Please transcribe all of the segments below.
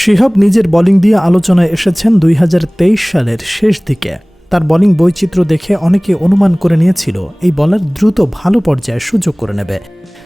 শিহাব নিজের বোলিং দিয়ে আলোচনায় এসেছেন দুই হাজার তেইশ সালের শেষ দিকে। তার বোলিং বৈচিত্র্য দেখে অনেকে অনুমান করে নিয়েছিল, এই বলার দ্রুত ভালো পর্যায়ে সুযোগ করে নেবে।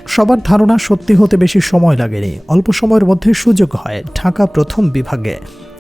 সবার ধারণা সত্যি হতে বেশি সময় লাগেনি, অল্প সময়ের মধ্যে সুযোগ হয় ঢাকা প্রথম বিভাগে।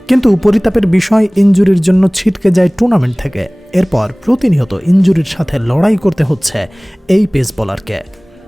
কিন্তু পরিতাপের বিষয় ইঞ্জুরির জন্য ছিটকে যায় টুর্নামেন্ট থেকে। এরপর প্রতিনিয়ত ইঞ্জুরির সাথে লড়াই করতে হচ্ছে এই পেস বোলারকে।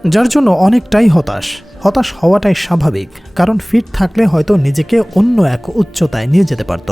যার জন্য অনেকটাই হতাশ। হতাশ হওয়াটাই স্বাভাবিক, কারণ ফিট থাকলে হয়তো নিজেকে অন্য এক উচ্চতায় নিয়ে যেতে পারত।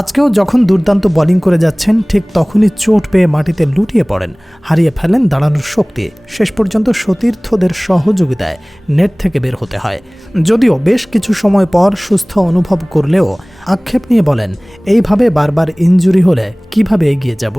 আজকেও যখন দুর্দান্ত বোলিং করে যাচ্ছেন, ঠিক তখনই চোট পেয়ে মাটিতে লুটিয়ে পড়েন, হারিয়ে ফেলেন দাঁড়ানোর শক্তি। শেষ পর্যন্ত সতীর্থদের সহযোগিতায় নেট থেকে বের হতে হয়। যদিও বেশ কিছু সময় পর সুস্থ অনুভব করলেও আক্ষেপ নিয়ে বলেন, এইভাবে বারবার ইনজুরি হলে কীভাবে এগিয়ে যাব?